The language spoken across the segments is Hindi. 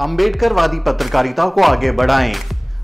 अंबेडकरवादी पत्रकारिता को आगे बढ़ाएँ।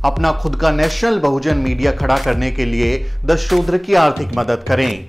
अपना खुद का नेशनल बहुजन मीडिया खड़ा करने के लिए द शूद्र की आर्थिक मदद करें।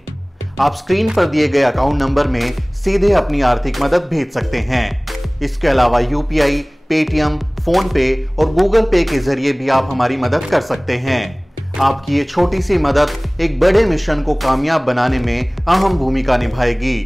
आप स्क्रीन पर दिए गए अकाउंट नंबर में सीधे अपनी आर्थिक मदद भेज सकते हैं। इसके अलावा यूपीआई, पेटीएम फ़ोन पे और गूगल पे के ज़रिए भी आप हमारी मदद कर सकते हैं। आपकी ये छोटी सी मदद एक बड़े मिशन को कामयाब बनाने में अहम भूमिका निभाएगी।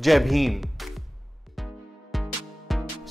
जय भीम।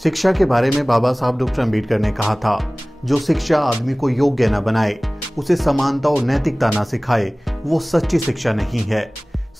शिक्षा के बारे में बाबा साहब डॉक्टर अंबेडकर ने कहा था, जो शिक्षा आदमी को योग्य न बनाए, उसे समानता और नैतिकता ना सिखाए, वो सच्ची शिक्षा नहीं है।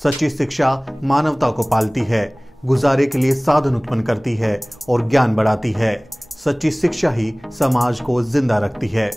सच्ची शिक्षा मानवता को पालती है, गुजारे के लिए साधन उत्पन्न करती है और ज्ञान बढ़ाती है। सच्ची शिक्षा ही समाज को ज़िंदा रखती है।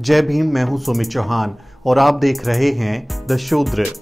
जय भीम, मैं हूँ सुमित चौहान और आप देख रहे हैं द शूद्र।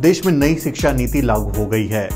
देश में नई शिक्षा नीति लागू हो गई है।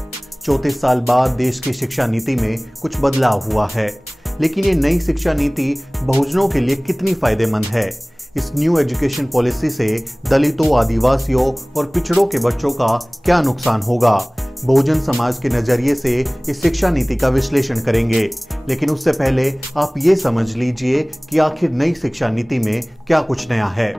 चौतीस साल बाद देश की शिक्षा नीति में कुछ बदलाव हुआ है। लेकिन ये नई शिक्षा नीति बहुजनों के लिए कितनी फ़ायदेमंद है? इस न्यू एजुकेशन पॉलिसी से दलितों, आदिवासियों और पिछड़ों के बच्चों का क्या नुकसान होगा? बहुजन समाज के नज़रिए से इस शिक्षा नीति का विश्लेषण करेंगे। लेकिन उससे पहले आप ये समझ लीजिए कि आखिर नई शिक्षा नीति में क्या कुछ नया है।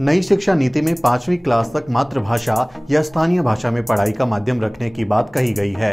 नई शिक्षा नीति में पांचवी क्लास तक मातृभाषा या स्थानीय भाषा में पढ़ाई का माध्यम रखने की बात कही गई है।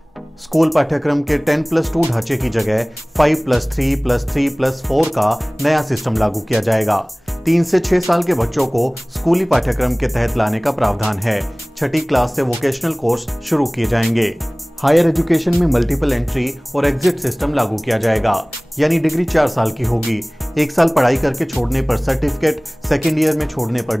स्कूल पाठ्यक्रम के 10 प्लस टू ढांचे की जगह 5 plus three plus three plus four का नया सिस्टम लागू किया जाएगा। तीन से छह साल के बच्चों को स्कूली पाठ्यक्रम के तहत लाने का प्रावधान है। छठी क्लास से वोकेशनल कोर्स शुरू किए जाएँगे। हायर एजुकेशन में मल्टीपल एंट्री और एग्जिट सिस्टम लागू किया जाएगा। यानी डिग्री चार साल की होगी। एक साल पढ़ाई करके छोड़ने पर सर्टिफिकेट सेकेंड ईयर में छोड़ने पर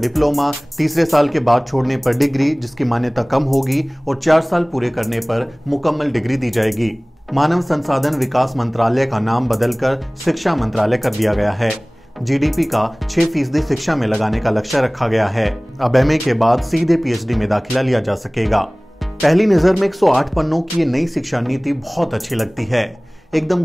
डिप्लोमा तीसरे साल के बाद छोड़ने पर डिग्री जिसकी मान्यता कम होगी और चार साल पूरे करने पर मुकम्मल डिग्री दी जाएगी। मानव संसाधन विकास मंत्रालय का नाम बदलकर शिक्षा मंत्रालय कर दिया गया है। जीडीपी का 6 फ़ीसदी शिक्षा में लगाने का लक्ष्य रखा गया है। अब एमए के बाद सीधे पीएचडी में दाखिला लिया जा सकेगा। पहली नज़र में 108 पन्नों की ये नई शिक्षा नीति बहुत अच्छी लगती है। एकदम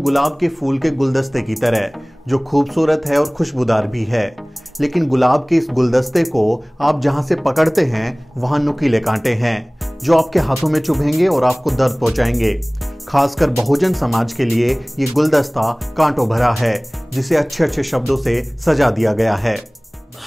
गुलाब के फूल के गुलदस्ते की तरह, जो खूबसूरत है और खुशबूदार भी है। लेकिन गुलाब के इस गुलदस्ते को आप जहाँ से पकड़ते हैं, वहाँ नुकीले कांटे हैं, जो आपके हाथों में चुभेंगे और आपको दर्द पहुंचाएँगे। खासकर बहुजन समाज के लिए ये गुलदस्ता कांटों भरा है, जिसे अच्छे अच्छे शब्दों से सजा दिया गया है।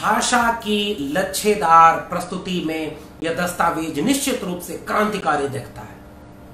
भाषा की लच्छेदार प्रस्तुति में यह दस्तावेज़ निश्चित रूप से क्रांतिकारी दिखता है।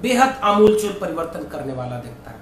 बेहद आमूलचूल परिवर्तन करने वाला दिखता है।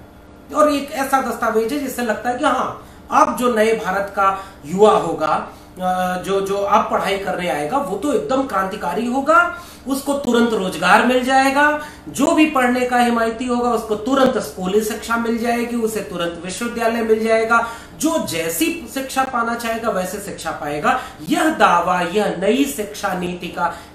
और एक ऐसा दस्तावेज़ है जिससे लगता है कि हाँ अब जो नए भारत का युवा होगा जो जो अब पढ़ाई करने आएगा, वो तो एकदम क्रांतिकारी होगा, उसको तुरंत रोज़गार मिल जाएगा, जो भी पढ़ने का हिमायती होगा, उसको तुरंत स्कूली शिक्षा मिल जाएगी, उसे तुरंत विश्वविद्यालय मिल जाएगा, जो जैसी शिक्षा पाना चाहेगा, वैसे शिक्षा पाएगा। यह दावा, यह नई शिक्षा नीति का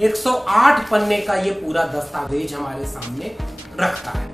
108 पन्ने का यह पूरा दस्तावेज़ हमारे सामने रखता है।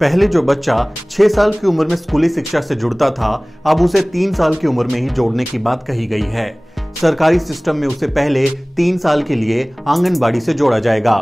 पहले जो बच्चा छह साल की उम्र में स्कूली शिक्षा से जुड़ता था, अब उसे तीन साल की उम्र में ही जोड़ने की बात कही गई है। सरकारी सिस्टम में उसे पहले तीन साल के लिए आंगनबाड़ी से जोड़ा जाएगा।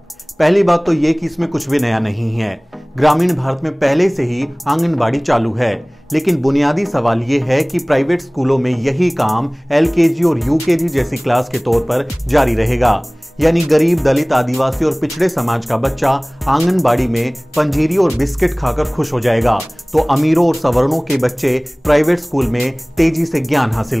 पहली बात तो ये कि इसमें कुछ भी नया नहीं है। ग्रामीण भारत में पहले से ही आंगनबाड़ी चालू है, लेकिन बुनियादी सवाल ये है कि प्राइवेट स्कूलों में यही काम एलकेजी और यूकेजी जैसी क्लास के तौर पर जारी रहेगा। यानी गरीब दलित आदिवासी और पिछड़े समाज का बच्चा आंगनबाड़ी में पंजीरी और बिस्किट खाकर खुश हो जाएगा। तो अमीरों और सवर्णों के बच्चे प्राइवेट स्कूल में तेज़ी से ज्ञान हासिल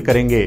करेंगे।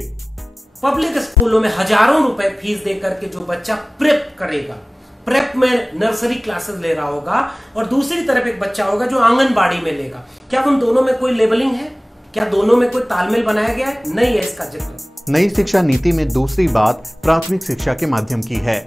पब्लिक स्कूलों में हज़ारों रुपए फ़ीस देकर के जो बच्चा प्रेप करेगा, प्रेप में नर्सरी क्लासेस ले रहा होगा और दूसरी तरफ़ एक बच्चा होगा जो आंगनबाड़ी में लेगा। क्या उन दोनों में कोई लेबलिंग है? क्या दोनों में कोई तालमेल बनाया गया है? नहीं है इसका ज़िक्र। नई शिक्षा नीति में दूसरी बात प्राथमिक शिक्षा के माध्यम की है।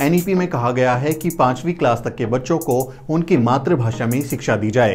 एनईपी में कहा गया है कि पांचवी क्लास तक के बच्चों को उनकी मातृभाषा में शिक्षा दी जाए।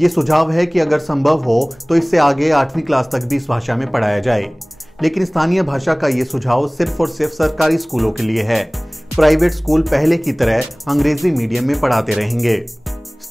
ये सुझाव है कि अगर संभव हो तो इससे आगे आठवीं क्लास तक भी इस भाषा में पढ़ाया जाए। लेकिन स्थानीय भाषा का ये सुझाव सिर्फ़ और सिर्फ़ सरकारी स्कूलों के लिए है। प्राइवेट स्कूल पहले की तरह अंग्रेज़ी मीडियम में पढ़ाते रहेंगे।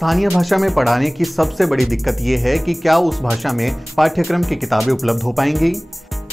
स्थानीय भाषा में पढ़ाने की सबसे बड़ी दिक्कत यह है कि क्या उस भाषा में पाठ्यक्रम की किताबें उपलब्ध हो पाएँगी?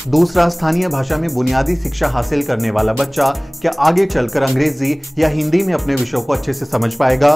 दूसरा, स्थानीय भाषा में बुनियादी शिक्षा हासिल करने वाला बच्चा क्या आगे चलकर अंग्रेज़ी या हिंदी में अपने विषयों को अच्छे से समझ पाएगा?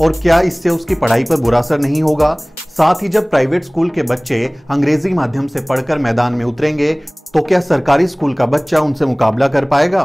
और क्या इससे उसकी पढ़ाई पर बुरा असर नहीं होगा? साथ ही जब प्राइवेट स्कूल के बच्चे अंग्रेज़ी माध्यम से पढ़कर मैदान में उतरेंगे तो क्या सरकारी स्कूल का बच्चा उनसे मुकाबला कर पाएगा?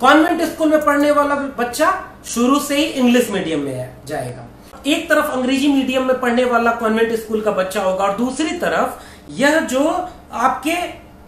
कॉन्वेंट स्कूल में पढ़ने वाला बच्चा शुरू से ही इंग्लिश मीडियम में जाएगा। एक तरफ़ अंग्रेज़ी मीडियम में पढ़ने वाला कॉन्वेंट स्कूल का बच्चा होगा और दूसरी तरफ़ यह जो आपके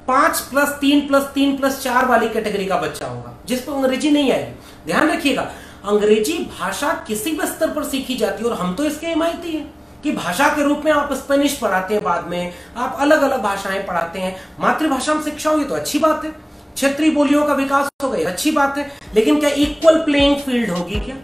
पाँच प्लस तीन प्लस तीन प्लस चार वाली कैटेगरी का बच्चा होगा, जिस पर अंग्रेज़ी नहीं आएगी। ध्यान रखिएगा, अंग्रेज़ी भाषा किसी भी स्तर पर सीखी जाती है और हम तो इसके हिमायती हैं कि भाषा के रूप में आप स्पेनिश पढ़ाते हैं बाद में, आप अलग अलग भाषाएँ पढ़ाते हैं। मातृभाषा में शिक्षा होगी तो अच्छी बात है। क्षेत्रीय बोलियों का विकास हो गया, अच्छी बात है। लेकिन क्या इक्वल प्लेइंग फ़ील्ड होगी क्या?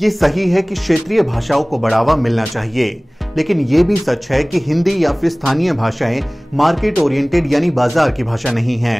ये सही है कि क्षेत्रीय भाषाओं को बढ़ावा मिलना चाहिए, लेकिन ये भी सच है कि हिंदी या फिर स्थानीय भाषाएँ मार्केट ओरिएंटेड यानी बाज़ार की भाषा नहीं है।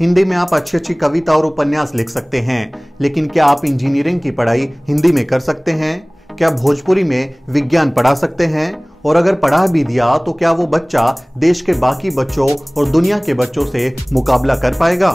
हिंदी में आप अच्छी अच्छी कविता और उपन्यास लिख सकते हैं, लेकिन क्या आप इंजीनियरिंग की पढ़ाई हिंदी में कर सकते हैं? क्या भोजपुरी में विज्ञान पढ़ा सकते हैं? और अगर पढ़ा भी दिया तो क्या वो बच्चा देश के बाकी बच्चों और दुनिया के बच्चों से मुकाबला कर पाएगा?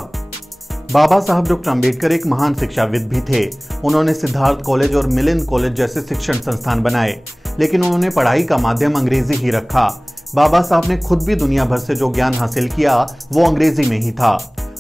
बाबा साहब डॉक्टर अंबेडकर एक महान शिक्षाविद भी थे। उन्होंने सिद्धार्थ कॉलेज और मिलिंद कॉलेज जैसे शिक्षण संस्थान बनाए, लेकिन उन्होंने पढ़ाई का माध्यम अंग्रेज़ी ही रखा। बाबा साहब ने खुद भी दुनिया भर से जो ज्ञान हासिल किया, वो अंग्रेज़ी में ही था।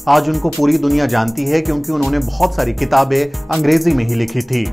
आज उनको पूरी दुनिया जानती है क्योंकि उन्होंने बहुत सारी किताबें अंग्रेज़ी में ही लिखी थी।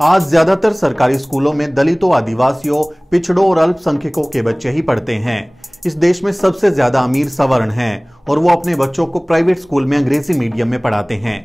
आज ज़्यादातर सरकारी स्कूलों में दलितों, आदिवासियों, पिछड़ों और अल्पसंख्यकों के बच्चे ही पढ़ते हैं। इस देश में सबसे ज़्यादा अमीर सवर्ण हैं और वो अपने बच्चों को प्राइवेट स्कूल में अंग्रेज़ी मीडियम में पढ़ाते हैं।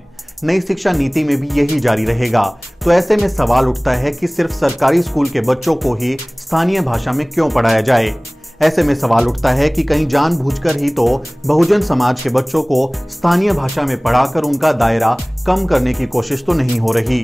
नई शिक्षा नीति में भी यही जारी रहेगा। तो ऐसे में सवाल उठता है कि सिर्फ़ सरकारी स्कूल के बच्चों को ही स्थानीय भाषा में क्यों पढ़ाया जाए? ऐसे में सवाल उठता है कि कहीं जानबूझकर ही तो बहुजन समाज के बच्चों को स्थानीय भाषा में पढ़ाकर उनका दायरा कम करने की कोशिश तो नहीं हो रही।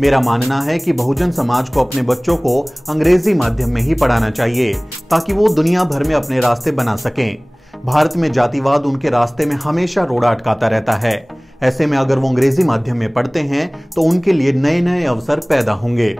मेरा मानना है कि बहुजन समाज को अपने बच्चों को अंग्रेज़ी माध्यम में ही पढ़ाना चाहिए, ताकि वो दुनिया भर में अपने रास्ते बना सकें। भारत में जातिवाद उनके रास्ते में हमेशा रोड़ा अटकाता रहता है। ऐसे में अगर वो अंग्रेज़ी माध्यम में पढ़ते हैं तो उनके लिए नए नए अवसर पैदा होंगे।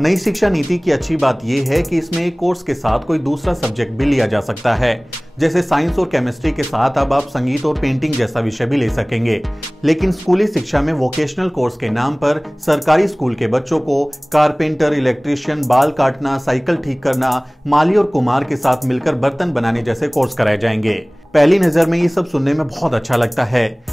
नई शिक्षा नीति की अच्छी बात यह है कि इसमें एक कोर्स के साथ कोई दूसरा सब्जेक्ट भी लिया जा सकता है। जैसे साइंस और केमिस्ट्री के साथ अब आप संगीत और पेंटिंग जैसा विषय भी ले सकेंगे। लेकिन स्कूली शिक्षा में वोकेशनल कोर्स के नाम पर सरकारी स्कूल के बच्चों को कारपेंटर इलेक्ट्रीशियन बाल काटना साइकिल ठीक करना, माली और कुमार के साथ मिलकर बर्तन बनाने जैसे कोर्स कराए जाएँगे। पहली नज़र में ये सब सुनने में बहुत अच्छा लगता है,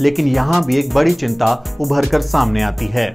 लेकिन यहाँ भी एक बड़ी चिंता उभर कर सामने आती है।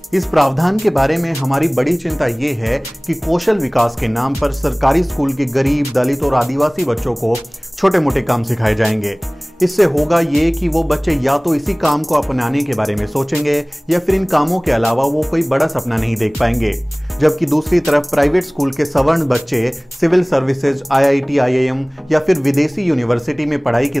इस प्रावधान के बारे में हमारी बड़ी चिंता ये है कि कौशल विकास के नाम पर सरकारी स्कूल के गरीब दलित और आदिवासी बच्चों को छोटे मोटे काम सिखाए जाएँगे। इससे होगा ये कि वो बच्चे या तो इसी काम को अपनाने के बारे में सोचेंगे या फिर इन कामों के अलावा वो कोई बड़ा सपना नहीं देख पाएँगे। जबकि दूसरी तरफ़ प्राइवेट स्कूल के सवर्ण बच्चे सिविल सर्विसेज़ आईआईटी, आईआईएम या फिर विदेशी यूनिवर्सिटी में पढ़ाई की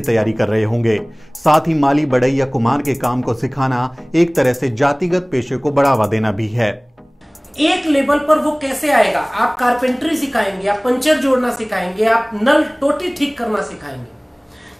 तैयारी कर रहे होंगे। साथ ही माली बढ़ई या कुमार के काम को सिखाना एक तरह से जातिगत पेशे को बढ़ावा देना भी है। एक लेवल पर वो कैसे आएगा? आप कारपेंट्री सिखाएँगे, आप पंचर जोड़ना सिखाएँगे, आप नल टोटी ठीक करना सिखाएँगे।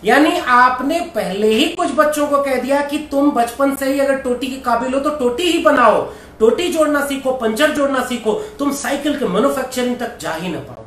यानी आपने पहले ही कुछ बच्चों को कह दिया कि तुम बचपन से ही अगर टोटी के काबिल हो तो टोटी ही बनाओ। टोटी जोड़ना सीखो, पंचर जोड़ना सीखो, तुम साइकिल के मैन्युफैक्चरिंग तक जा ही ना पाओ।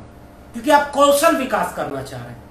क्योंकि आप कौशल विकास करना चाह रहे हैं।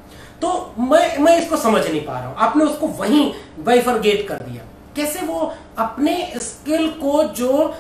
तो मैं मैं इसको समझ नहीं पा रहा हूँ। आपने उसको वहीं बाइफरगेट कर दिया। कैसे वो अपने स्किल को जो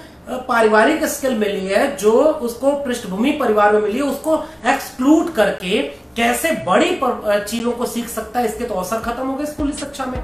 पारिवारिक स्किल मिली है, जो उसको पृष्ठभूमि परिवार में मिली है, उसको एक्सक्लूड करके कैसे बड़ी चीज़ों को सीख सकता है, इसके तो अवसर खत्म हो गए स्कूली शिक्षा में।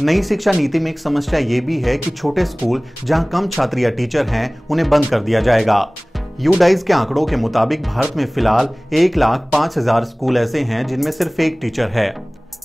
नई शिक्षा नीति में एक समस्या ये भी है कि छोटे स्कूल जहाँ कम छात्र या टीचर हैं, उन्हें बंद कर दिया जाएगा। यूडाइज के आंकड़ों के मुताबिक भारत में फ़िलहाल एक लाख पाँच हज़ार स्कूल ऐसे हैं जिनमें सिर्फ़ एक टीचर है।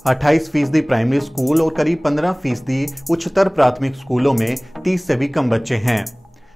28 फ़ीसदी प्राइमरी स्कूल और करीब 15 फ़ीसदी उच्चतर प्राथमिक स्कूलों में 30 से भी कम बच्चे हैं।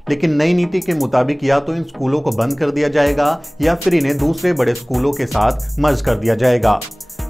लेकिन नई नीति के मुताबिक या तो इन स्कूलों को बंद कर दिया जाएगा या फिर इन्हें दूसरे बड़े स्कूलों के साथ मर्ज कर दिया जाएगा।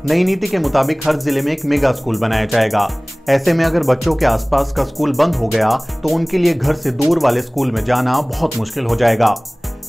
नई नीति के मुताबिक हर ज़िले में एक मेगा स्कूल बनाया जाएगा। ऐसे में अगर बच्चों के आसपास का स्कूल बंद हो गया तो उनके लिए घर से दूर वाले स्कूल में जाना बहुत मुश्किल हो जाएगा।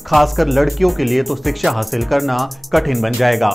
खासकर लड़कियों के लिए तो शिक्षा हासिल करना कठिन बन जाएगा।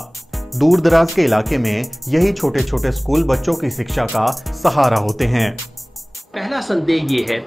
दूर दराज के इलाके में यही छोटे छोटे स्कूल बच्चों की शिक्षा का सहारा होते हैं। पहला संदेह ये है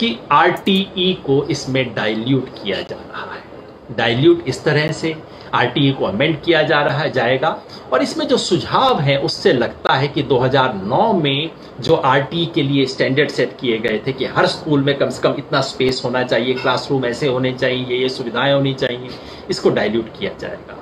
कि आरटीई को इसमें डाइल्यूट किया जा रहा है। डाइल्यूट इस तरह से आरटीई को अमेंड किया जा रहा जाएगा। और इसमें जो सुझाव है, उससे लगता है कि 2009 में जो आरटीई के लिए स्टैंडर्ड सेट किए गए थे कि हर स्कूल में कम से कम इतना स्पेस होना चाहिए क्लासरूम ऐसे होने चाहिए, ये सुविधाएँ होनी चाहिए, इसको डाइल्यूट किया जाएगा।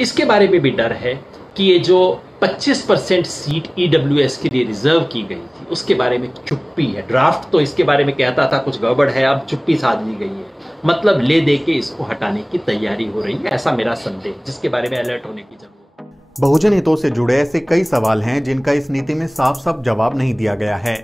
इसके बारे में भी डर है कि ये जो 25 परसेंट सीट ईडब्ल्यू के लिए रिज़र्व की गई थी, उसके बारे में चुप्पी है। ड्राफ्ट तो इसके बारे में कहता था, कुछ गड़बड़ है, अब चुप्पी साध ली गई है। मतलब ले दे के इसको हटाने की तैयारी हो रही है, ऐसा मेरा संदेह, जिसके बारे में अलर्ट होने की ज़रूरत बहुजन हितों से जुड़े ऐसे कई सवाल हैं, जिनका इस नीति में साफ़ साफ़ जवाब नहीं दिया गया है।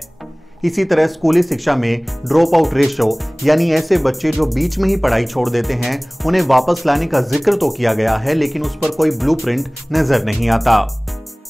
इसी तरह स्कूली शिक्षा में ड्रॉप आउट रेशो यानी ऐसे बच्चे जो बीच में ही पढ़ाई छोड़ देते हैं, उन्हें वापस लाने का ज़िक्र तो किया गया है, लेकिन उस पर कोई ब्लूप्रिंट नज़र नहीं आता।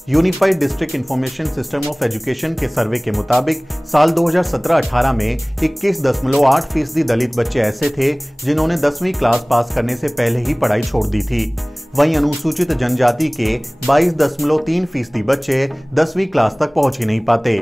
Unified district information system of education के सर्वे के मुताबिक, साल 2017-18 में 21.8 फ़ीसदी दलित बच्चे ऐसे थे जिन्होंने दसवीं क्लास पास करने से पहले ही पढ़ाई छोड़ दी थी। वहीं अनुसूचित जनजाति के 22.3 फ़ीसदी बच्चे दसवीं क्लास तक पहुँच ही नहीं पाते।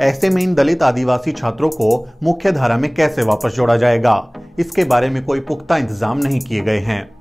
ऐसे में इन दलित आदिवासी छात्रों को मुख्य धारा में कैसे वापस जोड़ा जाएगा? इसके बारे में कोई पुख्ता इंतज़ाम नहीं किए गए हैं।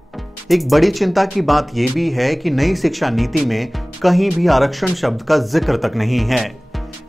एक बड़ी चिंता की बात यह भी है कि नई शिक्षा नीति में कहीं भी आरक्षण शब्द का ज़िक्र तक नहीं है।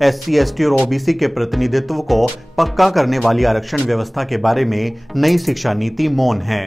एस सी एस टी और ओबीसी के प्रतिनिधित्व को पक्का करने वाली आरक्षण व्यवस्था के बारे में नई शिक्षा नीति मौन है।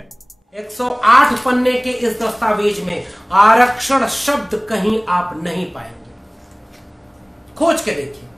108 पन्ने के इस दस्तावेज़ में आरक्षण शब्द कहीं आप नहीं पाएँगे। खोज के देखिए।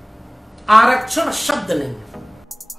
आरक्षण शब्द नहीं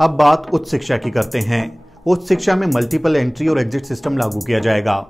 अब बात उच्च शिक्षा की करते हैं। उच्च शिक्षा में मल्टीपल एंट्री और एग्जिट सिस्टम लागू किया जाएगा।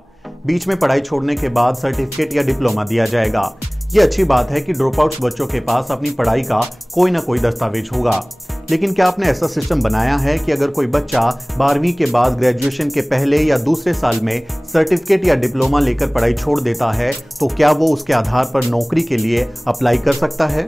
बीच में पढ़ाई छोड़ने के बाद सर्टिफिकेट या डिप्लोमा दिया जाएगा। ये अच्छी बात है कि ड्रॉप बच्चों के पास अपनी पढ़ाई का कोई ना कोई दस्तावेज़ होगा। लेकिन क्या आपने ऐसा सिस्टम बनाया है कि अगर कोई बच्चा बारहवीं के बाद ग्रेजुएशन के पहले या दूसरे साल में सर्टिफिकेट या डिप्लोमा लेकर पढ़ाई छोड़ देता है तो क्या वो उसके आधार पर नौकरी के लिए अप्लाई कर सकता है?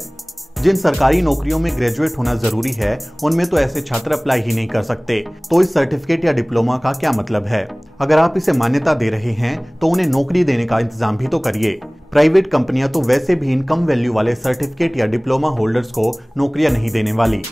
जिन सरकारी नौकरियों में ग्रेजुएट होना ज़रूरी है, उनमें तो ऐसे छात्र अप्लाई ही नहीं कर सकते। तो इस सर्टिफिकेट या डिप्लोमा का क्या मतलब है? अगर आप इसे मान्यता दे रहे हैं तो उन्हें नौकरी देने का इंतज़ाम भी तो करिए। प्राइवेट कंपनियाँ तो वैसे भी इन कम वैल्यू वाले सर्टिफिकेट या डिप्लोमा होल्डर्स को नौकरियाँ नहीं देने वाली।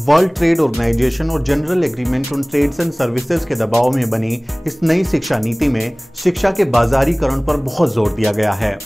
वर्ल्ड ट्रेड ऑर्गेनाइजेशन और general agreement on trades and services के दबाव में बनी इस नई शिक्षा नीति में शिक्षा के बाजारीकरण पर बहुत ज़ोर दिया गया है।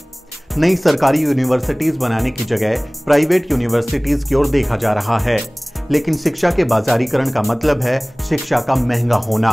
नई सरकारी यूनिवर्सिटीज बनाने की जगह प्राइवेट यूनिवर्सिटीज की ओर देखा जा रहा है। लेकिन शिक्षा के बाजारीकरण का मतलब है शिक्षा का महँगा होना।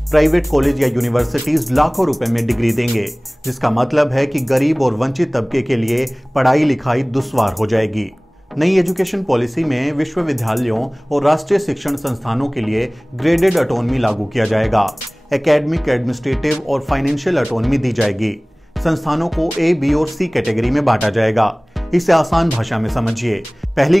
प्राइवेट कॉलेज या यूनिवर्सिटीज लाखों रुपए में डिग्री देंगे, जिसका मतलब है कि गरीब और वंचित तबके के लिए पढ़ाई लिखाई दुश्वार हो जाएगी। नई एजुकेशन पॉलिसी में विश्वविद्यालयों और राष्ट्रीय शिक्षण संस्थानों के लिए ग्रेडेड अटोनमी लागू किया जाएगा। एकेडमिक एडमिनिस्ट्रेटिव और फाइनेंशियल अटोनमी दी जाएगी। संस्थानों को ए बी और सी कैटेगरी में बांटा जाएगा। इसे आसान भाषा में समझिए। पहली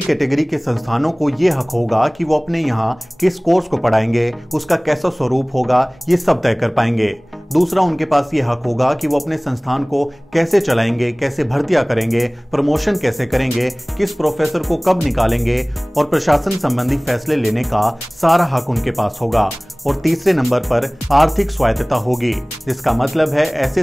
कैटेगरी के संस्थानों को ये हक होगा कि वो अपने यहाँ किस कोर्स को पढ़ाएँगे, उसका कैसा स्वरूप होगा, ये सब तय कर पाएँगे। दूसरा, उनके पास ये हक होगा कि वो अपने संस्थान को कैसे चलाएँगे, कैसे भर्तियाँ करेंगे, प्रमोशन कैसे करेंगे, किस प्रोफेसर को कब निकालेंगे और प्रशासन संबंधी फैसले लेने का सारा हक उनके पास होगा। और तीसरे नंबर पर आर्थिक स्वायत्तता होगी, जिसका मतलब है ऐसे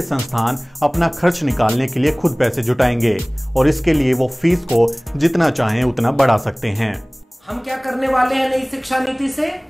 संस्थान अपना खर्च निकालने के लिए खुद पैसे जुटाएँगे और इसके लिए वो फ़ीस को जितना चाहें उतना बढ़ा सकते हैं। हम क्या करने वाले हैं नई शिक्षा नीति से?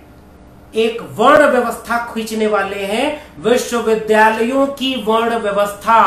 एक वर्ण व्यवस्था खींचने वाले हैं विश्वविद्यालयों की वर्ण व्यवस्था।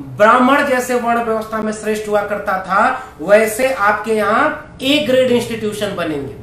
ब्राह्मण जैसे वर्ण व्यवस्था में श्रेष्ठ हुआ करता था, वैसे आपके यहाँ ए ग्रेड इंस्टीट्यूशन बनेंगे।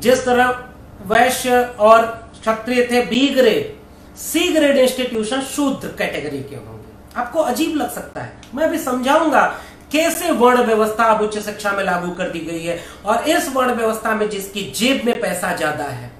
जिस तरह वैश्य और क्षत्रिय थे B grade C grade institution शुद्ध कैटेगरी के होंगे। आपको अजीब लग सकता है। मैं अभी समझाऊँगा कैसे वर्ण व्यवस्था अब उच्च शिक्षा में लागू कर दी गई है? और इस वर्ण व्यवस्था में जिसकी जेब में पैसा ज़्यादा है,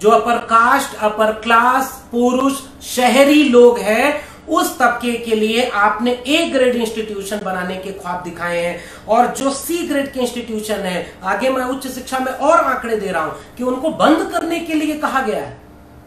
जो अपर कास्ट, अपर क्लास, पुरुष, शहरी लोग हैं, उस तबके के लिए आपने ए ग्रेड इंस्टीट्यूशन बनाने के ख्वाब दिखाए हैं। और जो सी ग्रेड के इंस्टीट्यूशन है, आगे मैं उच्च शिक्षा में और आंकड़े दे रहा हूँ कि उनको बंद करने के लिए कहा गया है।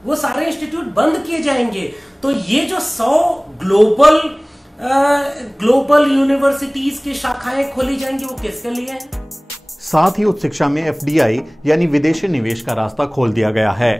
वो सारे इंस्टीट्यूट बंद किए जाएँगे। तो ये जो सौ ग्लोबल ग्लोबल यूनिवर्सिटीज की शाखाएँ खोली जाएँगी, वो किसके लिए? है साथ ही उच्च शिक्षा में एफडीआई, यानी विदेशी निवेश का रास्ता खोल दिया गया है।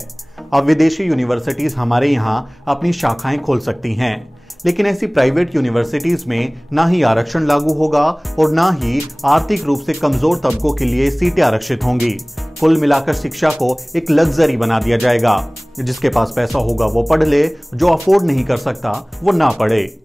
अब विदेशी यूनिवर्सिटीज हमारे यहाँ अपनी शाखाएँ खोल सकती हैं। लेकिन ऐसी प्राइवेट यूनिवर्सिटीज में ना ही आरक्षण लागू होगा और ना ही आर्थिक रूप से कमज़ोर तबकों के लिए सीटें आरक्षित होंगी। कुल मिलाकर शिक्षा को एक लग्जरी बना दिया जाएगा। जिसके पास पैसा होगा, वो पढ़ ले। जो अफोर्ड नहीं कर सकता, वो ना पढ़े।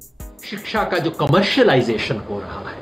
शिक्षा का जो कमर्शियलाइजेशन हो रहा है,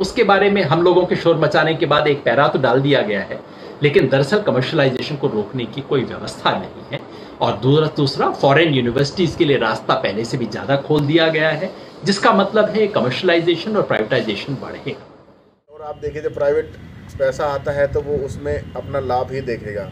उसके बारे में हम लोगों के शोर मचाने के बाद एक पैरा तो डाल दिया गया है, लेकिन दरअसल कमर्शलाइजेशन को रोकने की कोई व्यवस्था नहीं है। और दूसरा दूसरा फॉरेन यूनिवर्सिटीज के लिए रास्ता पहले से भी ज़्यादा खोल दिया गया है, जिसका मतलब है कमर्शलाइजेशन और प्राइवेटाइजेशन बढ़ेगा। और आप देखिए, जब प्राइवेट पैसा आता है तो वो उसमें अपना लाभ ही देखेगा।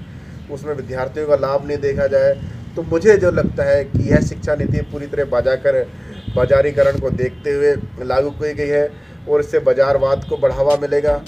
उसमें विद्यार्थियों का लाभ नहीं देखा जाए। तो मुझे जो लगता है कि यह शिक्षा नीति पूरी तरह बजा कर बाजारीकरण को देखते हुए लागू की गई है और इससे बाजारवाद को बढ़ावा मिलेगा।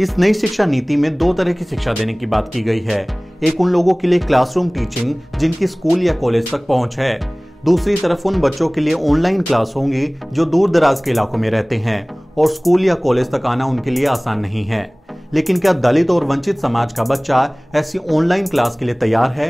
इस नई शिक्षा नीति में दो तरह की शिक्षा देने की बात की गई है। एक उन लोगों के लिए क्लासरूम टीचिंग, जिनकी स्कूल या कॉलेज तक पहुँच है। दूसरी तरफ़ उन बच्चों के लिए ऑनलाइन क्लास होंगी, जो दूर दराज के इलाकों में रहते हैं और स्कूल या कॉलेज तक आना उनके लिए आसान नहीं है। लेकिन क्या दलित और वंचित समाज का बच्चा ऐसी ऑनलाइन क्लास के लिए तैयार है?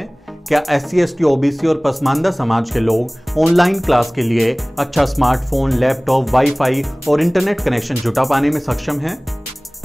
क्या S C S T OBC और पसमानदा समाज के लोग ऑनलाइन क्लास के लिए अच्छा स्मार्टफ़ोन लैपटॉप वाईफाई और इंटरनेट कनेक्शन जुटा पाने में सक्षम हैं?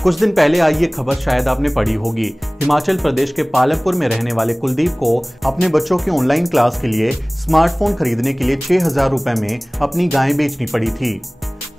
कुछ दिन पहले आई ये खबर शायद आपने पढ़ी होगी। हिमाचल प्रदेश के पालमपुर में रहने वाले कुलदीप को अपने बच्चों की ऑनलाइन क्लास के लिए स्मार्टफ़ोन खरीदने के लिए छह हज़ार में अपनी गायें बेचनी पड़ी थी।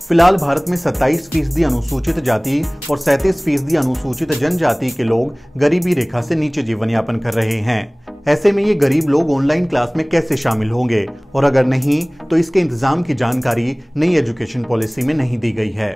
फ़िलहाल भारत में 27 फ़ीसदी अनुसूचित जाति और 37 फ़ीसदी अनुसूचित जनजाति के लोग गरीबी रेखा से नीचे जीवन यापन कर रहे हैं। ऐसे में ये गरीब लोग ऑनलाइन क्लास में कैसे शामिल होंगे? और अगर नहीं तो इसके इंतज़ाम की जानकारी नई एजुकेशन पॉलिसी में नहीं दी गई है।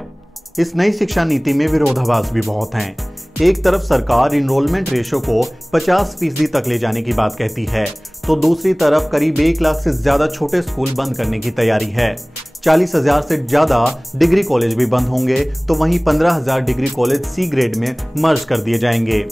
इस नई शिक्षा नीति में विरोधाभास भी बहुत हैं। एक तरफ़ सरकार इनरोलमेंट रेशो को 50 फ़ीसदी तक ले जाने की बात कहती है तो दूसरी तरफ़ करीब एक लाख से ज़्यादा छोटे स्कूल बंद करने की तैयारी है। चालीस हज़ार से ज़्यादा डिग्री कॉलेज भी बंद होंगे तो वहीं पंद्रह हज़ार डिग्री कॉलेज सी ग्रेड में मर्ज कर दिए जाएँगे।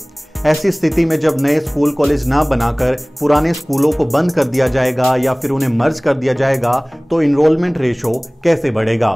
ऐसी स्थिति में जब नए स्कूल कॉलेज ना बनाकर पुराने स्कूलों को बंद कर दिया जाएगा या फिर उन्हें मर्ज कर दिया जाएगा तो इनरोलमेंट रेशो कैसे बढ़ेगा?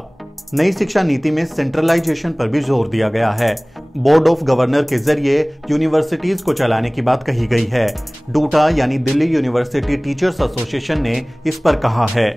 नई शिक्षा नीति में सेंट्रलाइजेशन पर भी ज़ोर दिया गया है। बोर्ड ऑफ़ गवर्नर के ज़रिए यूनिवर्सिटीज को चलाने की बात कही गई है। डूटा यानी दिल्ली यूनिवर्सिटी टीचर्स एसोसिएशन ने इस पर कहा है।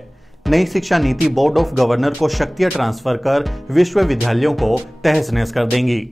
नई शिक्षा नीति बोर्ड ऑफ़ गवर्नर को शक्तियाँ ट्रांसफ़र कर विश्वविद्यालयों को तहस नहस कर देंगी।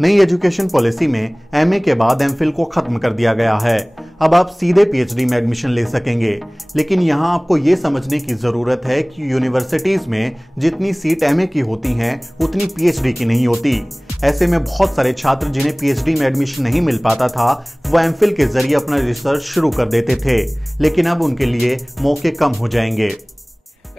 नई एजुकेशन पॉलिसी में एमए के बाद एमफिल को खत्म कर दिया गया है। अब आप सीधे पीएचडी में एडमिशन ले सकेंगे। लेकिन यहाँ आपको ये समझने की ज़रूरत है कि यूनिवर्सिटीज में जितनी सीट एमए की होती हैं, उतनी पीएचडी की नहीं होती। ऐसे में बहुत सारे छात्र जिन्हें पीएचडी में एडमिशन नहीं मिल पाता था, वो एमफिल के ज़रिए अपना रिसर्च शुरू कर देते थे। लेकिन अब उनके लिए मौके कम हो जाएँगे।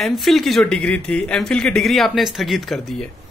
एमफिल की जो डिग्री थी एमफिल की डिग्री आपने स्थगित कर दी है।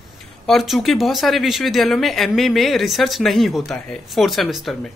और चूँकि बहुत सारे विश्वविद्यालयों में एमए में रिसर्च नहीं होता है फोर्थ सेमेस्टर में।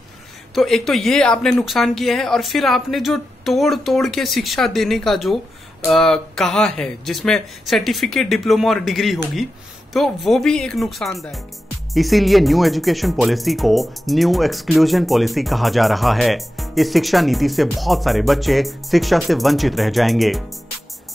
तो एक तो ये आपने नुकसान किया है और फिर आपने जो तोड़ तोड़ के शिक्षा देने का जो आ, कहा है जिसमें सर्टिफिकेट डिप्लोमा और डिग्री होगी तो वो भी एक नुकसानदायक है। इसीलिए न्यू एजुकेशन पॉलिसी को न्यू एक्सक्लूजन पॉलिसी कहा जा रहा है। इस शिक्षा नीति से बहुत सारे बच्चे शिक्षा से वंचित रह जाएँगे।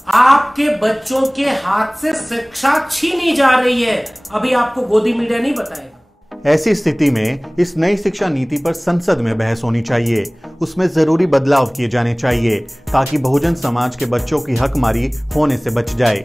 आपके बच्चों के हाथ से शिक्षा छीनी जा रही है। अभी आपको गोदी मीडिया नहीं बताएगा। ऐसी स्थिति में इस नई शिक्षा नीति पर संसद में बहस होनी चाहिए। उसमें ज़रूरी बदलाव किए जाने चाहिए, ताकि बहुजन समाज के बच्चों की हकमारी होने से बच जाए।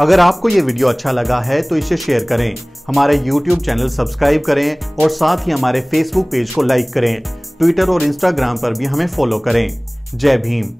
अगर आपको ये वीडियो अच्छा लगा है तो इसे शेयर करें, हमारे YouTube चैनल सब्सक्राइब करें, और साथ ही हमारे Facebook पेज को लाइक करें। ट्विटर और इंस्टाग्राम पर भी हमें फॉलो करें। जय भीम।